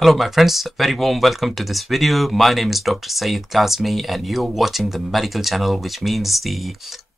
Hello my friends, very warm welcome to this video. My name is Dr. Syed Kazmi and you're watching the medical channel which means the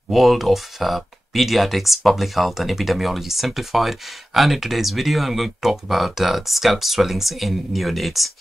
world of uh, pediatrics, public health and epidemiology simplified. And in today's video I'm going to talk about uh, scalp swellings in neonates.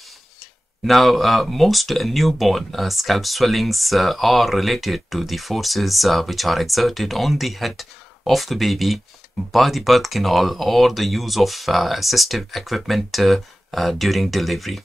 Now uh, most newborn uh, scalp swellings uh, are related to the forces uh, which are exerted on the head of the baby by the birth canal or the use of assistive equipment uh, during delivery.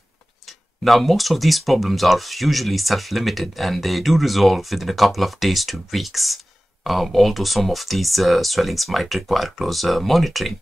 Now, most of these problems are usually self-limited and they do resolve within a couple of days to weeks, uh, although some of these uh, swellings might require closer monitoring.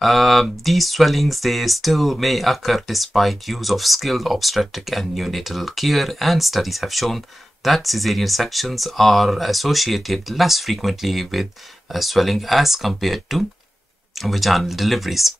Uh, these swellings, they still may occur despite use of skilled obstetric and neonatal care and studies have shown that cesarean sections are associated less frequently with uh, swelling as compared to vaginal deliveries.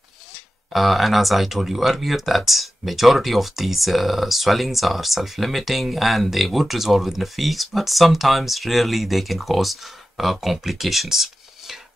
Uh, and as I told you earlier that majority of these uh, swellings are self-limiting and they would resolve within a few weeks but sometimes rarely they can cause uh, complications.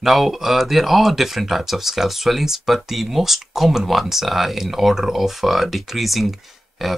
Now uh, there are different types of scalp swellings but the most common ones uh, in order of uh, decreasing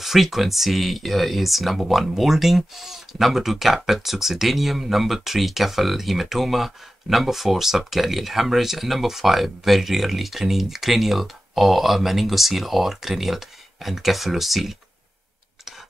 frequency is number one molding, number two caput succedaneum, number three cephal hematoma, number four subgaleal hemorrhage and number five very rarely cranial or a meningocele or cranial encephalocele.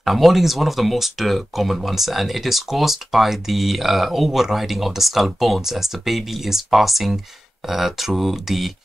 Now, molding is one of the most uh, common ones and it is caused by the uh, overriding of the skull bones as the baby is passing uh, through the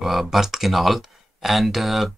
uh, birth canal and uh,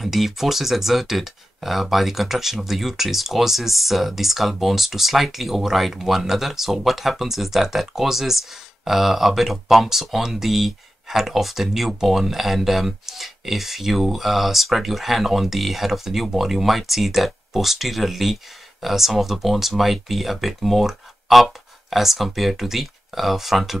the forces exerted uh, by the contraction of the uterus causes the skull bones to slightly override one another. So what happens is that that causes a bit of bumps on the head of the newborn and um, if you uh, spread your hand on the head of the newborn you might see that posteriorly uh, some of the bones might be a bit more up as compared to the uh, frontal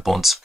bones.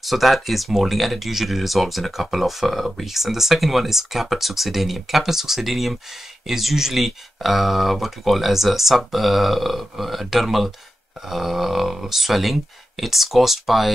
So that is molding and it usually resolves in a couple of uh, weeks. And the second one is caput succedaneum caput succedaneum is usually uh, what we call as a subdermal uh, swelling. It's caused by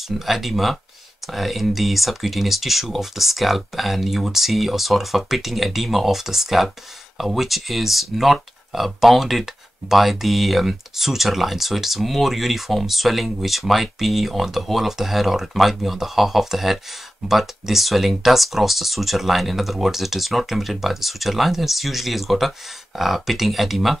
edema uh, in the subcutaneous tissue of the scalp and you would see a sort of a pitting edema of the scalp uh, which is not uh, bounded by the um, suture line so it's more uniform swelling which might be on the whole of the head or it might be on the half of the head but this swelling does cross the suture line in other words it is not limited by the suture line it's usually has got a uh, pitting edema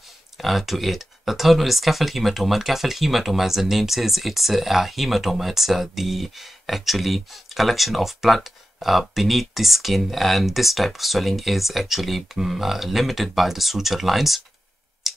uh, to it the third one is cephal hematoma. And cephal hematoma, as the name says, it's a, a hematoma. It's uh, the actually collection of blood uh, beneath the skin and this type of swelling is actually um, uh, limited by the suture lines.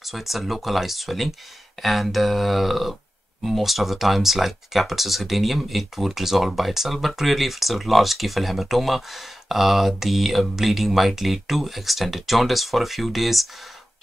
So it's a localized swelling and uh, most of the times like caput succedaneum it would resolve by itself but really if it's a large cephal hematoma uh, the uh, bleeding might lead to extended jaundice for a few days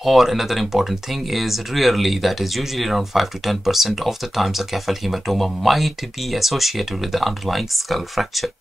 or another important thing is rarely, that is usually around 5 to 10% of the times a cephal hematoma might be associated with the underlying skull fracture.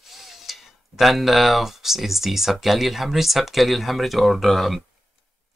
Then uh, is the subgaleal hemorrhage. Subgaleal hemorrhage or the,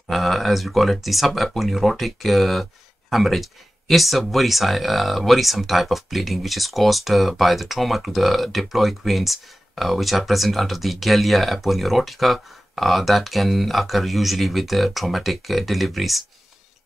uh, as we call it, the subaponeurotic uh, hemorrhage is a worrisome, uh, worrisome type of bleeding which is caused uh, by the trauma to the diploic veins uh, which are present under the galea aponeurotica that can occur usually with the traumatic uh, deliveries.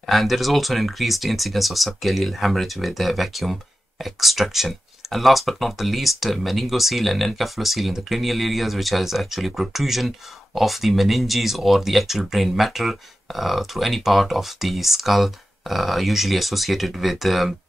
And there is also an increased incidence of subgaleal hemorrhage with vacuum extraction. And last but not the least, uh, meningocele and encephalocele in the cranial areas, which has actually protrusion of the meninges or the actual brain matter uh, through any part of the skull, uh, usually associated with um,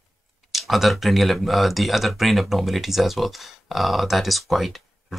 other cranial, uh, the other brain abnormalities as well. that is quite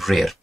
rare.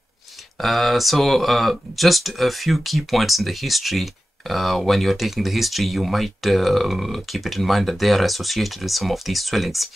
Uh, so uh, just a few key points in the history. Uh, when you're taking the history, you might uh, keep it in mind that they are associated with some of these swellings.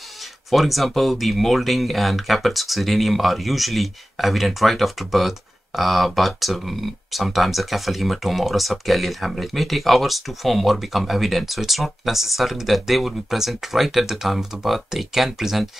For example, the molding and caput succedaneum are usually evident right after birth, uh, but um, sometimes a cephal hematoma or a subgaleal hemorrhage may take hours to form or become evident. So it's not necessarily that they would be present right at the time of the birth. They can present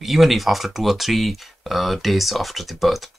even if after two or three days after the birth.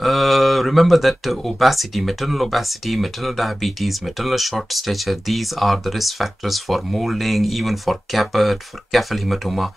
Uh, remember that uh, obesity, maternal obesity, maternal diabetes, maternal short stature, these are the risk factors for molding, even for caput, for cephal hematoma,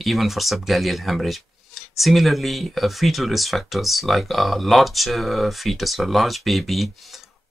even for subgaleal hemorrhage. Similarly, uh, fetal risk factors like a large uh, fetus, a large baby,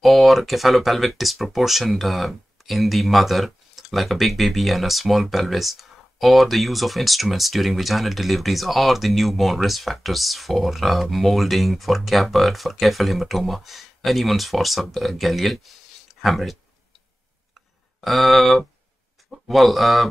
or cephalopelvic disproportion uh, in the mother, like a big baby and a small pelvis, or the use of instruments during vaginal deliveries are the newborn risk factors for uh, molding, for Caput, for cephal hematoma, and even for subgaleal hemorrhage. Uh, well, uh,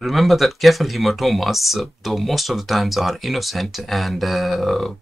remember that cephal hematomas, uh, though most of the times are innocent and uh,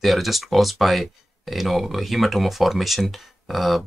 they are just caused by, you know, hematoma formation, uh,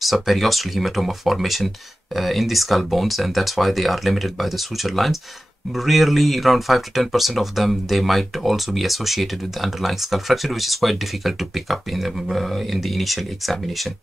subperiosteal hematoma formation uh, in the skull bones, and that's why they are limited by the suture lines. Rarely, around 5 to 10% of them, they might also be associated with the underlying skull fracture, which is quite difficult to pick up in the, uh, in the initial examination.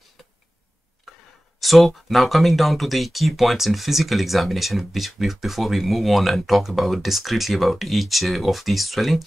So now coming down to the key points in physical examination, before we move on and talk about discreetly about each uh, of these swelling,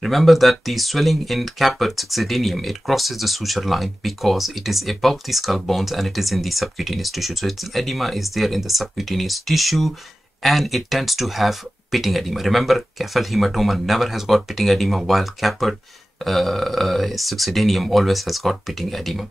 remember that the swelling in caput succedaneum, it crosses the suture line because it is above the skull bones and it is in the subcutaneous tissue. So its edema is there in the subcutaneous tissue and it tends to have pitting edema. Remember, cephal hematoma never has got pitting edema while caput uh, uh, succedaneum always has got pitting edema.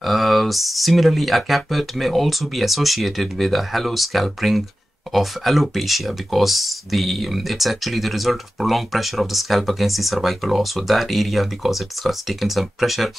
Uh, similarly, a caput may also be associated with a halo scalp ring of alopecia because the um, it's actually the result of prolonged pressure of the scalp against the cervical os. So that area, because it's has taken some pressure,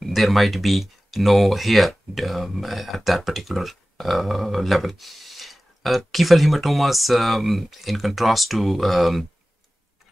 there might be no hair um, at that particular uh, level. Uh, cephal hematomas, um, in contrast to um,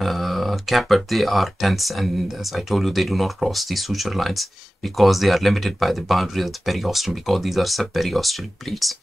uh, caput, they are tense and as I told you, they do not cross the suture lines because they are limited by the boundary of the periosteum because these are subperiosteal pleats.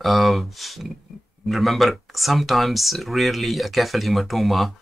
Uh, remember, sometimes, rarely, a cephal hematoma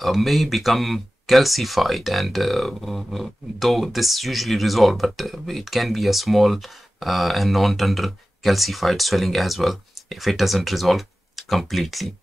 uh, may become calcified and uh, though this usually resolves, but uh, it can be a small uh, and non-tender calcified swelling as well if it doesn't resolve completely.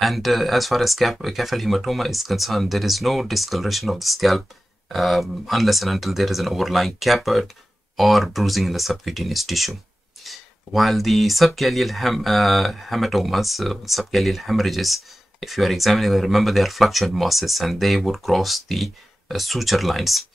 And as far as cephal hematoma is concerned, there is no discoloration of the scalp um, unless and until there is an overlying caput or bruising in the subcutaneous tissue. While the subgaleal hem, uh, hematomas, uh, hemorrhages, if you are examining them, remember they are fluctuant masses and they would cross the uh, suture lines.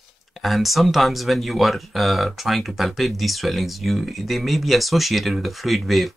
And sometimes when you are uh, trying to palpate these swellings, you they may be associated with a fluid wave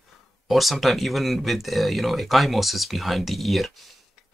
or sometimes even with, uh, you know, ecchymosis behind the ear.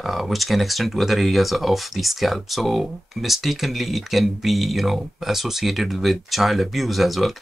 Uh, which can extend to other areas of the scalp. So mistakenly, it can be you know associated with child abuse as well.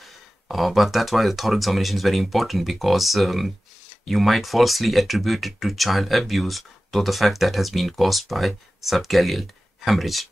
Uh, but that's why the thorough examination is very important because um, you might falsely attribute it to child abuse, though the fact that has been caused by subgaleal hemorrhage.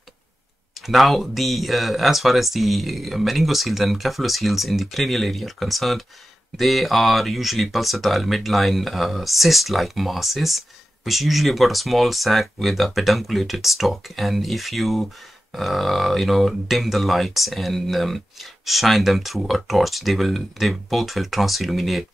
Now, the uh, as far as the meningoceles and cephaloceles in the cranial area are concerned, they are usually pulsatile midline uh, cyst-like masses which usually have got a small sac with a pedunculated stalk and if you uh, you know dim the lights and um, shine them through a torch. They will they both will transilluminate.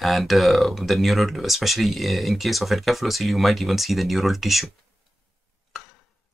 And uh, the neural especially uh, in case of encephalocele you might even see the neural tissue.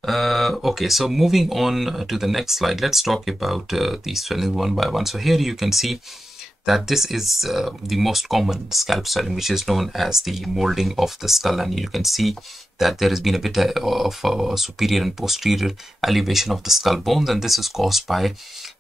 Uh, okay so moving on to the next slide let's talk about uh, these one by one. So here you can see that this is uh, the most common scalp swelling which is known as the molding of the skull. And you can see that there has been a bit uh, of a superior and posterior elevation of the skull bones and this is caused by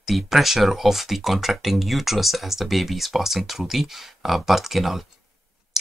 the pressure of the contracting uterus as the baby is passing through the uh, birth canal.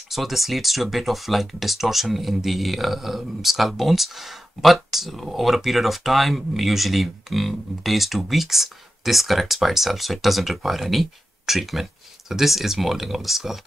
So this leads to a bit of like distortion in the uh, skull bones. But over a period of time usually um, days to weeks this corrects by itself. So it doesn't require any treatment. So this is molding of the skull.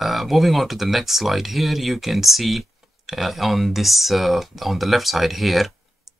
Uh, moving on to the next slide here, you can see uh, on this, uh, on the left side here,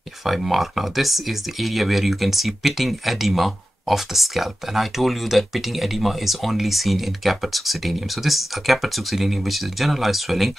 if I mark now, this is the area where you can see pitting edema of the scalp. And I told you that pitting edema is only seen in caput succedaneum. So this is a caput succedaneum, which is a generalized swelling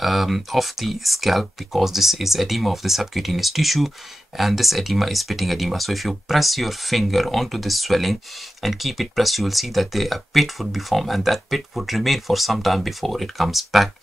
um, of the scalp because this is edema of the subcutaneous tissue and this edema is pitting edema. So if you press your finger onto this swelling and keep it pressed, you will see that the, a pit would be formed and that pit would remain for some time before it comes back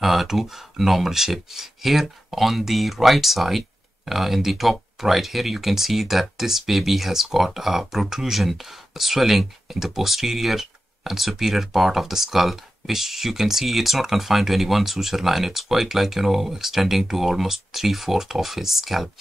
uh, to normal shape. Here on the right side, uh, in the top right here you can see that this baby has got a protrusion a swelling in the posterior and superior part of the skull which you can see it's not confined to any one suture line. It's quite like you know extending to almost three-fourths of his scalp.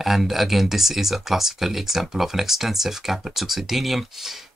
And again this is a classical example of an extensive caput succedaneum.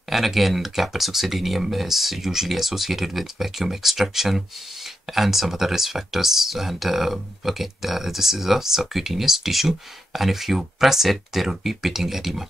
And again caput succedaneum is usually associated with vacuum extraction and some other risk factors. And uh, okay the, this is a subcutaneous tissue and if you press it there would be pitting edema.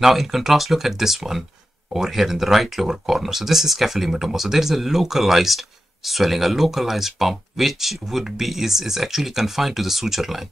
Now in contrast look at this one over here in the right lower corner. So this is cephalhematoma so there is a localized swelling a localized bump which would be is, is actually confined to the suture line.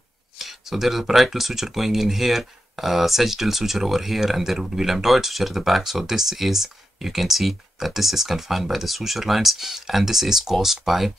So there is a parietal suture going in here uh, sagittal suture over here and there would be lambdoid suture at the back. So this is you can see that this is confined by the suture lines and this is caused by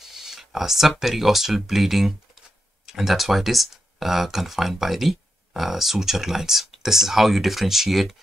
uh, subperiosteal bleeding and that's why it is uh, confined by the uh, suture lines. This is how you differentiate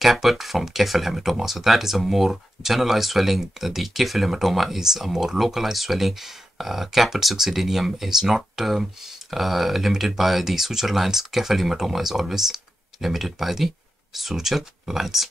caput from cephalhematoma so that is a more generalized swelling. The, the cephalhematoma is a more localized swelling. Uh, caput succedaneum is not um, uh, limited by the suture lines. Cephalhematoma is always limited by the suture lines.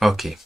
Okay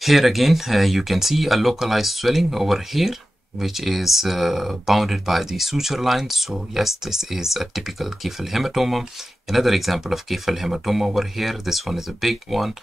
here again uh, you can see a localized swelling over here which is uh, bounded by the suture line. so yes this is a typical cephal hematoma. another example of cephal hematoma over here this one is a big one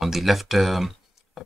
on the left um,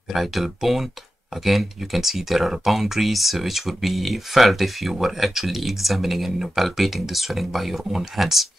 parietal bone again you can see there are boundaries which would be felt if you were actually examining and palpating the swelling by your own hands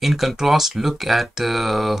in contrast look at uh,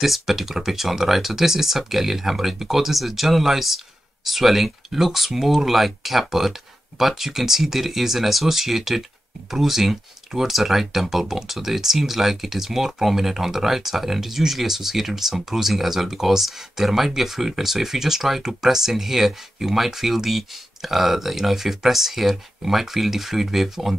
this particular picture on the right. So this is subgaleal hemorrhage because this is generalized swelling looks more like caput but you can see there is an associated bruising towards the right temple bone. So it seems like it is more prominent on the right side and is usually associated with some bruising as well because there might be a fluid wave so if you just try to press in here you might feel the, uh, the you know if you press here you might feel the fluid wave on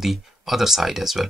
the other side as well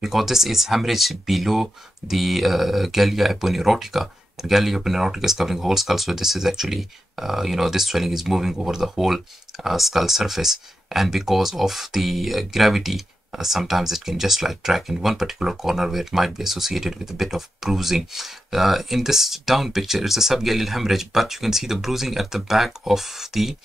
because this is hemorrhage below the uh, galea aponeurotica and galea aponeurotica is covering whole skull so this is actually uh, you know this swelling is moving over the whole uh, skull surface. And because of the uh, gravity uh, sometimes it can just like track in one particular corner where it might be associated with a bit of bruising. Uh, in this down picture it's a subgaleal hemorrhage but you can see the bruising at the back of the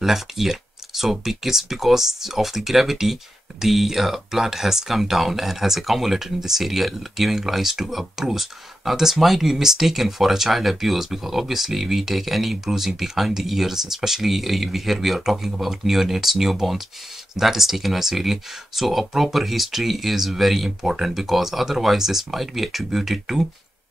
left ear. So it's because of the gravity the uh, blood has come down and has accumulated in this area giving rise to a bruise. Now this might be mistaken for a child abuse because obviously we take any bruising behind the ears especially uh, here we are talking about neonates newborns. That is taken very seriously so a proper history is very important because otherwise this might be attributed to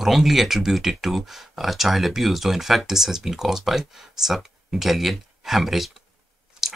wrongly attributed to uh, child abuse though in fact this has been caused by subgaleal hemorrhage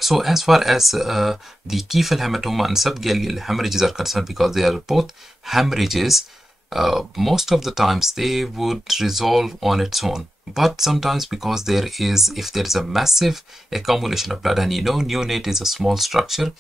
so as far as uh, the hematoma and subgaleal hemorrhages are concerned, because they are both hemorrhages, uh, most of the times they would resolve on its own. But sometimes because there is, if there is a massive accumulation of blood, and you know neonate is a small structure,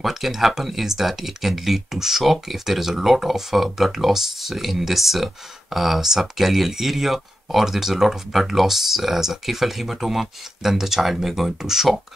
what can happen is that it can lead to shock if there is a lot of uh, blood loss in this uh, uh, subgaleal area or there is a lot of blood loss as a cephal hematoma, then the child may go into shock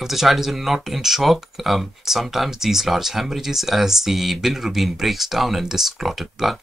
if the child is not in shock, um, sometimes these large hemorrhages, as the bilirubin breaks down and this clotted blood,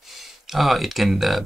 uh, it can uh,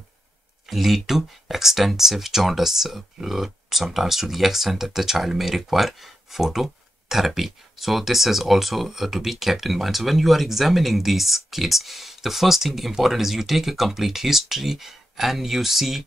lead to extensive jaundice, uh, sometimes to the extent that the child may require phototherapy. So this is also uh, to be kept in mind. So when you are examining these kids, the first thing important is you take a complete history and you see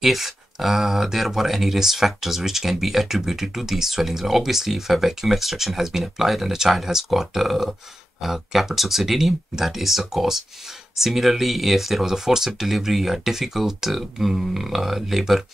if uh, there were any risk factors which can be attributed to these swellings. Obviously, if a vacuum extraction has been applied and the child has got uh, uh, caput that is the cause. Similarly, if there was a forceps delivery, a difficult um, labor,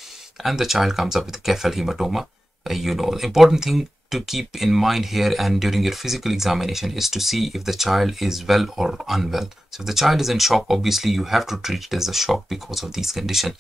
and the child comes up with a cephalhematoma, uh, you know, important thing to keep in mind here and during your physical examination is to see if the child is well or unwell. So if the child is in shock, obviously you have to treat it as a shock because of these conditions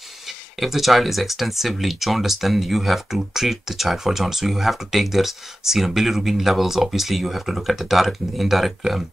if the child is extensively jaundiced then you have to treat the child for jaundice. So you have to take their serum bilirubin levels. Obviously you have to look at the direct and indirect um,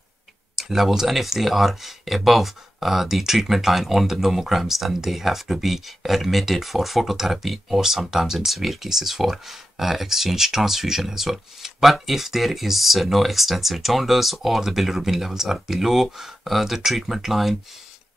levels. And if they are above uh, the treatment line on the nomograms then they have to be admitted for phototherapy or sometimes in severe cases for uh, exchange transfusion as well. But if there is uh, no extensive jaundice or the bilirubin levels are below uh, the treatment line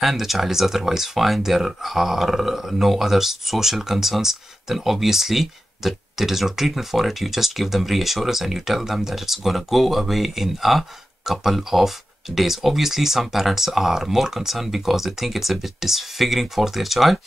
and the child is otherwise fine. There are no other social concerns then obviously the there is no treatment for it. You just give them reassurance and you tell them that it's going to go away in a couple of days. Obviously some parents are more concerned because they think it's a bit disfiguring for their child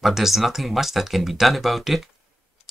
but there's nothing much that can be done about it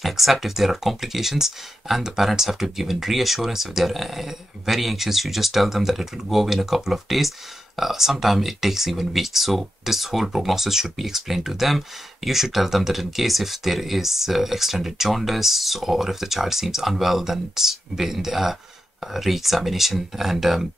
except if there are complications and the parents have to be given reassurance. If they're uh, very anxious you just tell them that it will go away in a couple of days uh, sometimes it takes even weeks. So this whole prognosis should be explained to them. You should tell them that in case if there is uh, extended jaundice or if the child seems unwell then in the uh, uh, re-examination and um,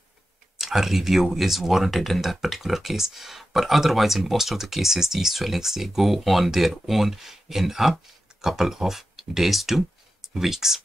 a review is warranted in that particular case. But otherwise in most of the cases these swellings they go on their own in a couple of days to weeks.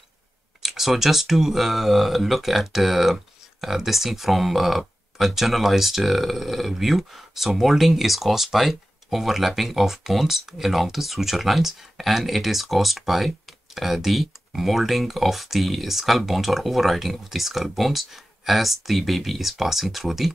So just to uh, look at uh, uh, this thing from uh, a generalized uh, view so molding is caused by overlapping of bones along the suture lines and it is caused by uh, the molding of the skull bones or overriding of the skull bones as the baby is passing through the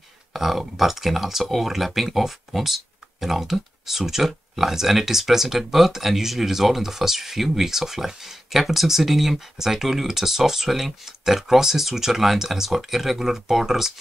birth canal so overlapping of bones along the suture lines and it is present at birth and usually resolved in the first few weeks of life. Caput succedaneum, as I told you, it's a soft swelling that crosses suture lines and has got irregular borders.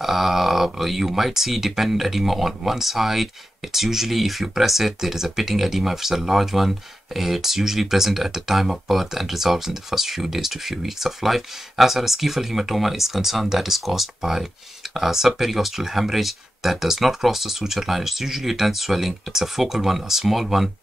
Uh, you might see dependent edema on one side. It's usually, if you press it, there is a pitting edema if it's a large one. It's usually present at the time of birth and resolves in the first few days to few weeks of life. As far as cephal hematoma is concerned, that is caused by uh, subperiosteal hemorrhage that does not cross the suture line. It's usually a tense swelling. It's a focal one, a small one.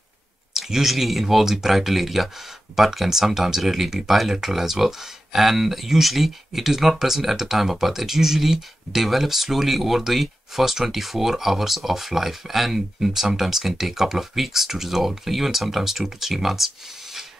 Usually involves the parietal area, but can sometimes rarely be bilateral as well. And usually it is not present at the time of birth. It usually develops slowly over the first 24 hours of life and sometimes can take a couple of weeks to resolve, even sometimes two to three months.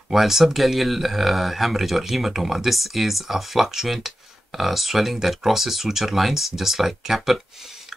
While subgaleal uh, hemorrhage or hematoma, this is a fluctuant uh, swelling that crosses suture lines just like caput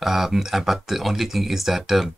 um, uh, but the only thing is that um,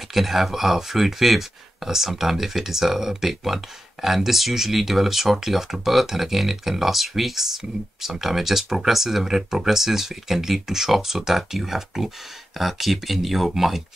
it can have a fluid wave uh, sometimes if it is a big one. And this usually develops shortly after birth and again it can last weeks. Sometimes it just progresses and when it progresses it can lead to shock so that you have to uh, keep in your mind.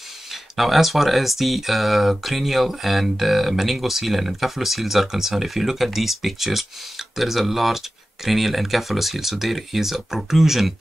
Now as far as the uh, cranial and uh, meningocele and encephaloceles are concerned if you look at these pictures there is a large cranial encephalocele. So there is a protrusion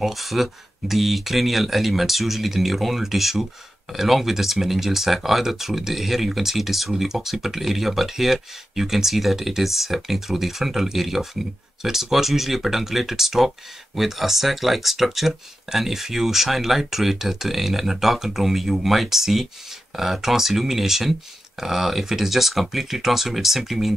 of the cranial elements, usually the neuronal tissue, along with its meningeal sac either through the here you can see it is through the occipital area but here you can see that it is happening through the frontal area of so it's got usually a pedunculated stalk with a sac-like structure and if you shine light through it uh, in, in, a darkened room you might see uh, transillumination. Uh, if it is just completely transformed, it simply means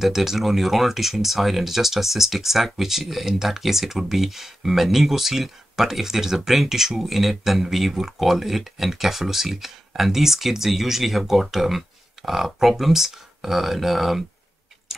that there is no neuronal tissue inside and just a cystic sac, which in that case it would be meningocele but if there is a brain tissue in it then we would call it encephalocele and these kids they usually have got um, uh, problems uh, um,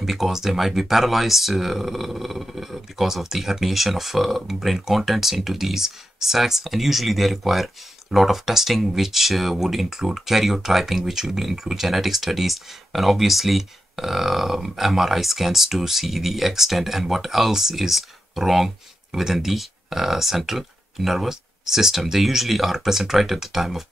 because they might be paralyzed uh, because of the herniation of uh, brain contents into these sacs. And usually they require a lot of testing which uh, would include karyotyping which would include genetic studies and obviously um, MRI scans to see the extent and what else is wrong within the uh, central nervous system. They usually are present right at the time of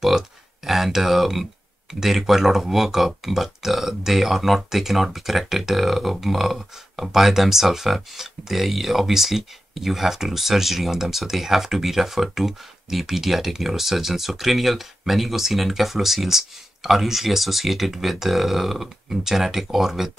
birth and um, they require a lot of workup, but uh, they are not, they cannot be corrected uh, um, uh, by themselves. Uh, they obviously you have to do surgery on them, so they have to be referred to the pediatric neurosurgeon. So cranial, meningocele, and cephaloceles are usually associated with uh, genetic or with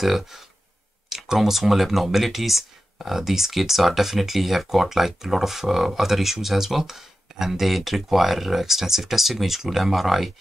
chromosomal abnormalities uh, these kids are definitely have got like a lot of uh, other issues as well. And they require extensive testing which include MRI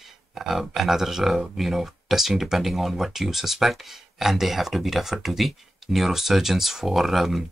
uh, and other uh, you know testing depending on what you suspect. And they have to be referred to the neurosurgeons for um,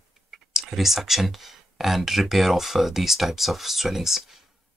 resection and repair of uh, these types of swellings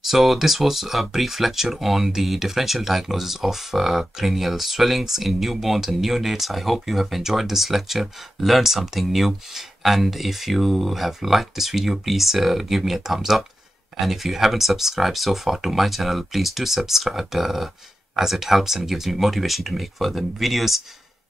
so this was a brief lecture on the differential diagnosis of uh, cranial swellings in newborns and neonates. I hope you have enjoyed this lecture, learned something new. And if you have liked this video, please uh, give me a thumbs up. And if you haven't subscribed so far to my channel, please do subscribe uh, as it helps and gives me motivation to make further videos.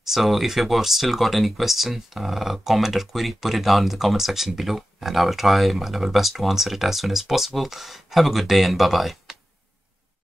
So if you've still got any question, uh, comment or query, put it down in the comment section below and I will try my level best to answer it as soon as possible. Have a good day and bye-bye.